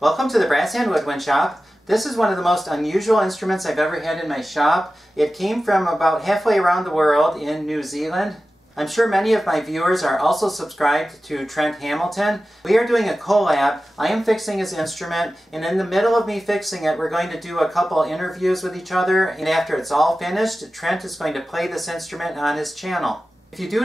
Welcome to the Brass and Woodwind Shop. This is one of the most unusual instruments I've ever had in my shop. It came from about halfway around the world in New Zealand. I'm sure many of my viewers are also subscribed to Trent Hamilton. We are doing a collab. I am fixing his instrument, and in the middle of me fixing it, we're going to do a couple interviews with each other, and after it's all finished, Trent is going to play this instrument on his channel. If you do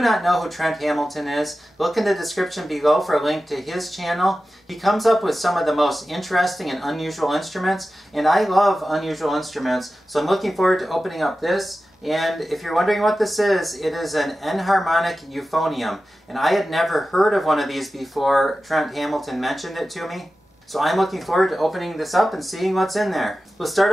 not know who Trent Hamilton is, look in the description below for a link to his channel. He comes up with some of the most interesting and unusual instruments, and I love unusual instruments, so I'm looking forward to opening up this. And if you're wondering what this is, it is an enharmonic euphonium. And I had never heard of one of these before Trent Hamilton mentioned it to me. So I'm looking forward to opening this up and seeing what's in there. We'll start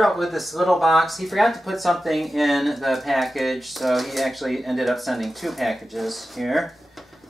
out with this little box. He forgot to put something in the package, so he actually ended up sending two packages here.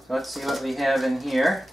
So let's see what we have in here.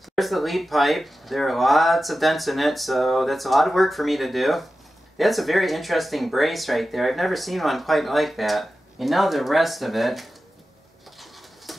So there's the lead pipe. There are lots of dents in it, so that's a lot of work for me to do. That's a very interesting brace right there. I've never seen one quite like that. And now the rest of it.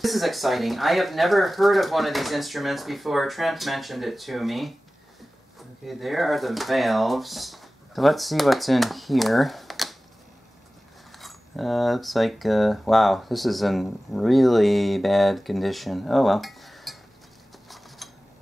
This is exciting. I have never heard of one of these instruments before. Trent mentioned it to me. Okay, there are the valves. So let's see what's in here. Uh, looks like, uh, wow, this is in really bad condition. Oh well.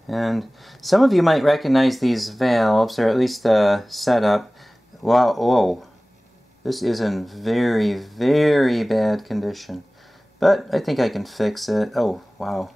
And some of you might recognize these valves, or at least the setup. Wow, oh, this is in very, very bad condition. But I think I can fix it. Oh, wow.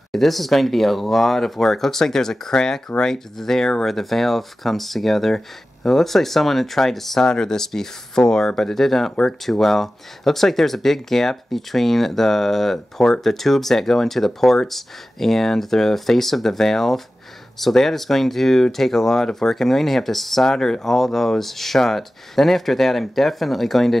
This is going to be a lot of work. Looks like there's a crack right there where the valve comes together. It looks like someone had tried to solder this before, but it did not work too well. It looks like there's a big gap between the port, the tubes that go into the ports and the face of the valve. So that is going to take a lot of work. I'm going to have to solder all those shut. Then after that I'm definitely going to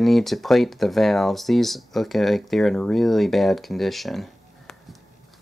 need to plate the valves. These look like they're in really bad condition.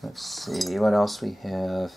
Let's see what else we have.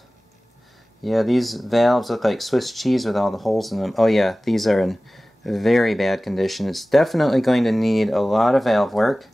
Yeah, these valves look like Swiss cheese with all the holes in them. Oh yeah, these are in very bad condition. It's definitely going to need a lot of valve work,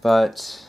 but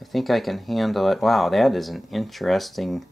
I think I can handle it. Wow, that is an interesting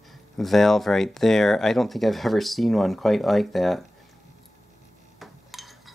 valve right there. I don't think I've ever seen one quite like that.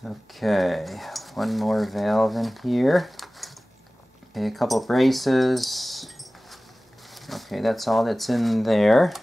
Okay, one more valve in here. Okay, a couple braces. Okay, that's all that's in there.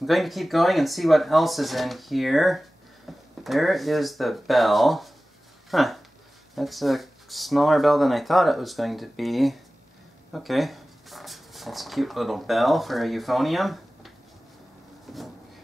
I'm going to keep going and see what else is in here. There is the bell. Huh, that's a smaller bell than I thought it was going to be. Okay, that's a cute little bell for a euphonium.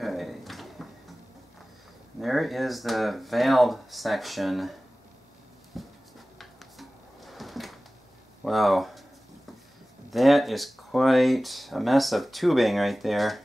Okay. There is the valve section. Wow. That is quite a mess of tubing right there.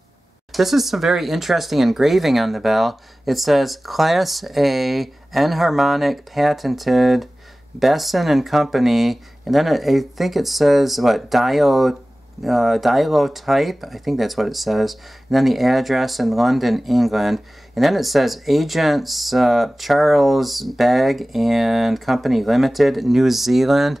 This is some very interesting engraving on the bell. It says Class A Enharmonic Patented Besson and Company and then I think it says what diode uh, type, I think that's what it says, and then the address in London, England, and then it says Agents uh, Charles Begg and Company Limited, New Zealand.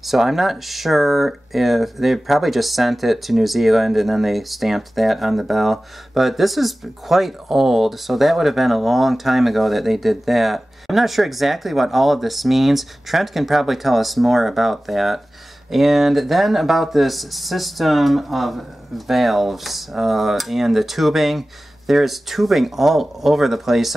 So I'm not sure if they probably just sent it to New Zealand and then they stamped that on the bell. But this is quite old, so that would have been a long time ago that they did that. I'm not sure exactly what all of this means. Trent can probably tell us more about that. And then about this system of valves uh, and the tubing. There's tubing all over the place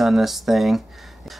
on this thing.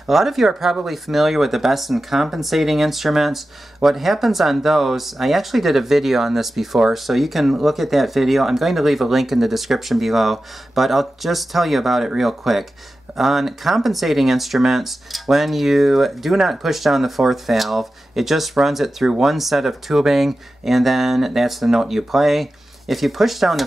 A lot of you are probably familiar with the Besson compensating instruments. What happens on those, I actually did a video on this before, so you can look at that video. I'm going to leave a link in the description below, but I'll just tell you about it real quick. On compensating instruments, when you do not push down the fourth valve, it just runs it through one set of tubing, and then that's the note you play. If you push down the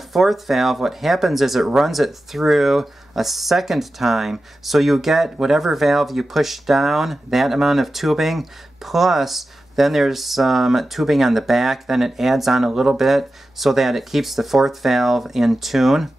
fourth valve, what happens is it runs it through a second time. So you get whatever valve you push down, that amount of tubing, plus then there's some tubing on the back, then it adds on a little bit so that it keeps the fourth valve in tune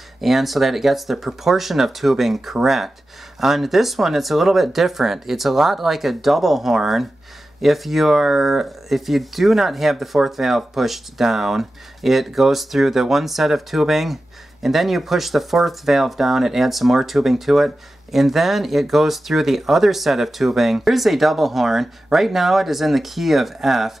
and so that it gets the proportion of tubing correct. On this one it's a little bit different. It's a lot like a double horn if you're if you do not have the fourth valve pushed down, it goes through the one set of tubing and then you push the fourth valve down, it adds some more tubing to it, and then it goes through the other set of tubing. Here's a double horn. Right now it is in the key of F.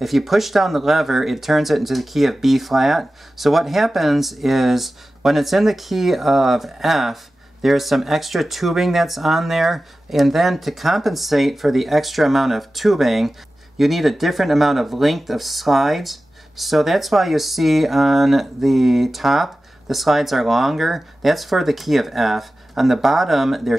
If you push down the lever, it turns it into the key of B flat. So what happens is when it's in the key of F, there's some extra tubing that's on there, and then to compensate for the extra amount of tubing, you need a different amount of length of slides. So that's why you see on the top, the slides are longer. That's for the key of F. On the bottom, they're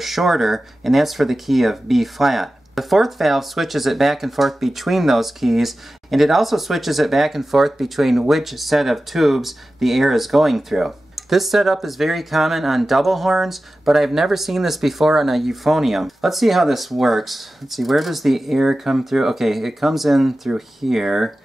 shorter, and that's for the key of B flat. The fourth valve switches it back and forth between those keys, and it also switches it back and forth between which set of tubes the air is going through. This setup is very common on double horns, but I've never seen this before on a euphonium. Let's see how this works. Let's see, where does the air come through? Okay, it comes in through here.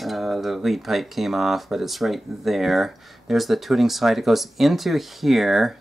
Uh, the lead pipe came off, but it's right there. There's the tuning slide. It goes into here.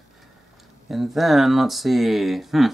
And then, let's see, hmm.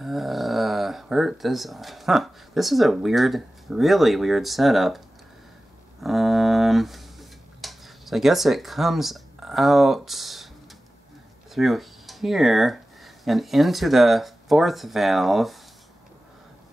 Uh, where does, huh, this is a weird, really weird setup. Um, so I guess it comes out through here and into the fourth valve.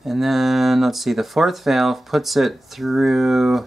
And then, let's see, the fourth valve puts it through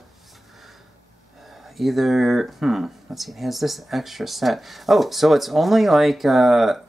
either, hmm, let's see, it has this extra set. Oh, so it's only like a,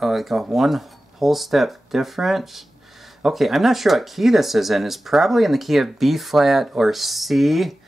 uh, like a one whole step difference. Okay, I'm not sure what key this is in. It's probably in the key of B flat or C.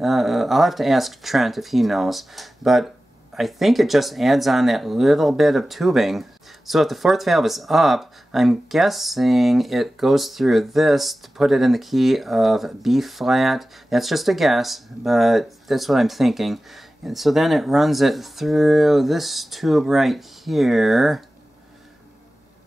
Uh, I'll have to ask Trent if he knows. But I think it just adds on that little bit of tubing. So if the fourth valve is up, I'm guessing it goes through this to put it in the key of B flat. That's just a guess, but that's what I'm thinking. And so then it runs it through this tube right here,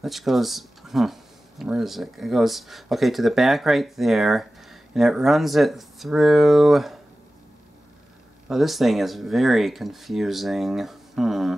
which goes, hmm, where is it? It goes, okay, to the back right there, and it runs it through, oh, this thing is very confusing. Hmm.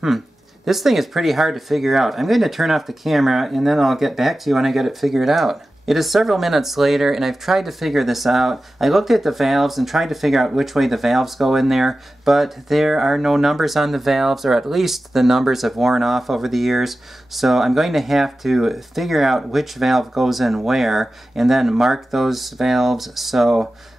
Hmm. This thing is pretty hard to figure out. I'm going to turn off the camera and then I'll get back to you when I get it figured out. It is several minutes later and I've tried to figure this out. I looked at the valves and tried to figure out which way the valves go in there, but there are no numbers on the valves, or at least the numbers have worn off over the years. So I'm going to have to figure out which valve goes in where and then mark those valves so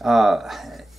uh,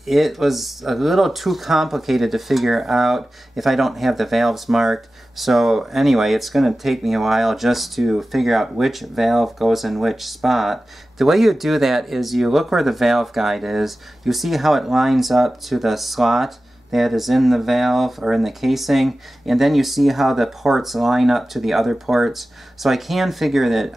it was a little too complicated to figure out if I don't have the valves marked. So anyway, it's going to take me a while just to figure out which valve goes in which spot. The way you do that is you look where the valve guide is, you see how it lines up to the slot that is in the valve or in the casing and then you see how the ports line up to the other ports so I can figure that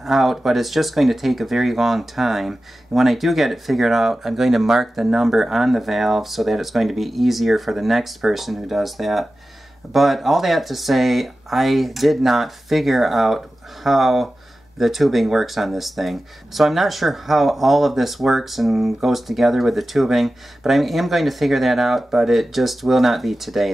out but it's just going to take a very long time. And when I do get it figured out I'm going to mark the number on the valve so that it's going to be easier for the next person who does that. But all that to say I did not figure out how the tubing works on this thing. So I'm not sure how all of this works and goes together with the tubing, but I am going to figure that out, but it just will not be today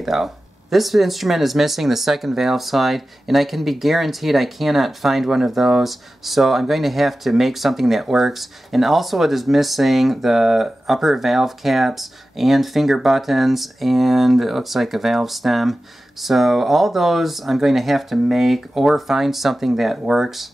though. This instrument is missing the second valve slide, and I can be guaranteed I cannot find one of those, so I'm going to have to make something that works. And also it is missing the upper valve caps and finger buttons, and it looks like a valve stem. So all those I'm going to have to make or find something that works.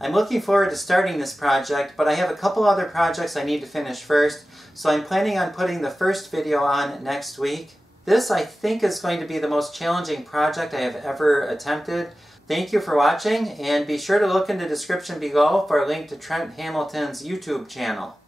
I'm looking forward to starting this project, but I have a couple other projects I need to finish first, so I'm planning on putting the first video on next week. This, I think, is going to be the most challenging project I have ever attempted. Thank you for watching, and be sure to look in the description below for a link to Trent Hamilton's YouTube channel.